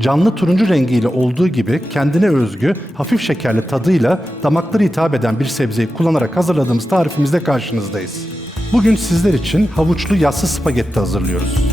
canlı turuncu rengiyle olduğu gibi kendine özgü hafif şekerli tadıyla damakları hitap eden bir sebzeyi kullanarak hazırladığımız tarifimizde karşınızdayız. Bugün sizler için havuçlu yassı spagetti hazırlıyoruz.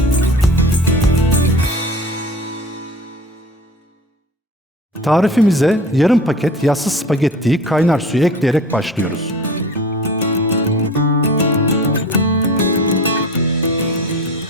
Tarifimize yarım paket yassı spagettiyi kaynar suya ekleyerek başlıyoruz.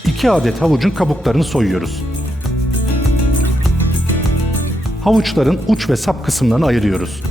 İki adet havucun kabuklarını soyuyoruz. Havuçların uç ve sap kısımlarını ayırıyoruz.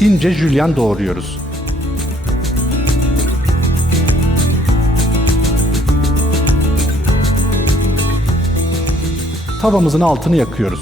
İnce jülyen doğruyoruz. Tavamızın altını yakıyoruz.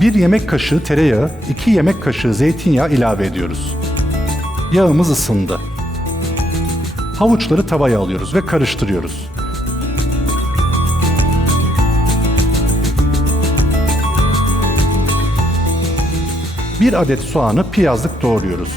Bir yemek kaşığı tereyağı, iki yemek kaşığı zeytinyağı ilave ediyoruz. Yağımız ısındı. Havuçları tavaya alıyoruz ve karıştırıyoruz. Bir adet soğanı piyazlık doğruyoruz.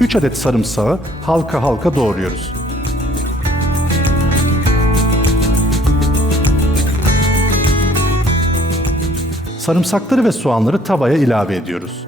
Üç adet sarımsağı halka halka doğruyoruz. Sarımsakları ve soğanları tavaya ilave ediyoruz.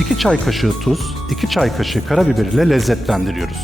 İki çay kaşığı tuz, iki çay kaşığı karabiber ile lezzetlendiriyoruz.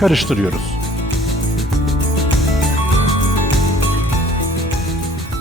Karıştırıyoruz.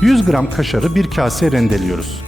100 gram kaşarı bir kaseye rendeliyoruz.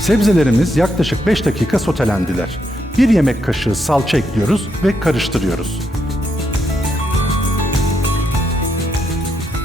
Sebzelerimiz yaklaşık 5 dakika sotelendiler. Bir yemek kaşığı salça ekliyoruz ve karıştırıyoruz.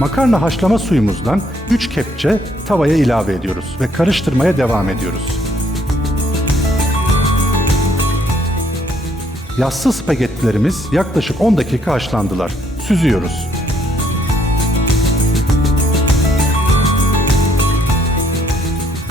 Makarna haşlama suyumuzdan 3 kepçe tavaya ilave ediyoruz ve karıştırmaya devam ediyoruz. Yassı spagettilerimiz yaklaşık 10 dakika haşlandılar. Süzüyoruz.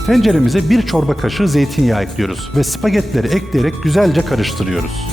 Tenceremize bir çorba kaşığı zeytinyağı ekliyoruz ve spagettileri ekleyerek güzelce karıştırıyoruz.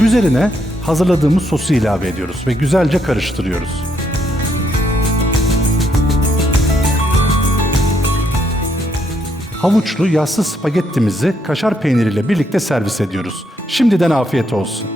Üzerine hazırladığımız sosu ilave ediyoruz ve güzelce karıştırıyoruz. Havuçlu yassı spagettimizi kaşar peyniriyle birlikte servis ediyoruz. Şimdiden afiyet olsun.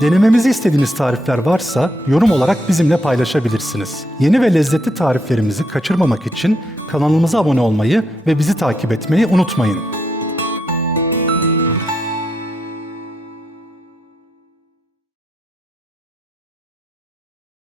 Denememizi istediğiniz tarifler varsa yorum olarak bizimle paylaşabilirsiniz. Yeni ve lezzetli tariflerimizi kaçırmamak için kanalımıza abone olmayı ve bizi takip etmeyi unutmayın.